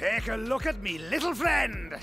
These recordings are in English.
Take a look at me, little friend.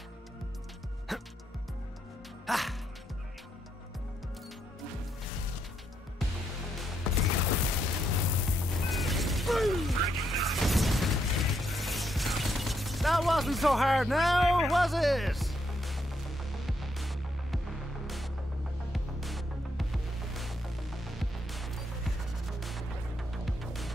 That wasn't so hard now, was it?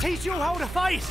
Teach you how to fight?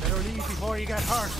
Better leave before you get hurt.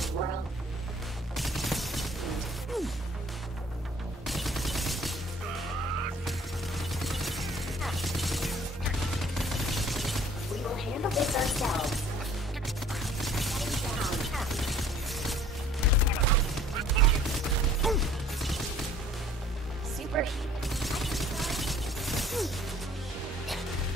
We will handle this ourselves.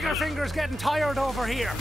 Trigger finger's getting tired over here.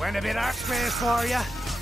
Went a bit arc space for you.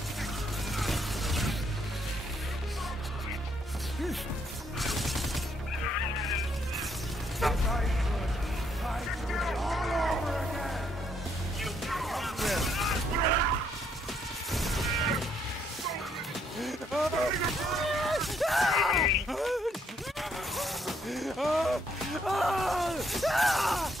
Now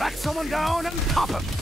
Track someone down and pop him.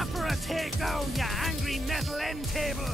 That for a takedown, you angry metal end table?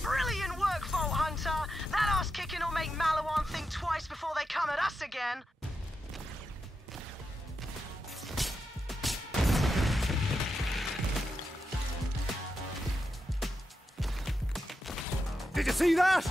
Brilliant work, Vault Hunter! That ass kicking will make Maliwan think twice before they come at us again! Did you see that?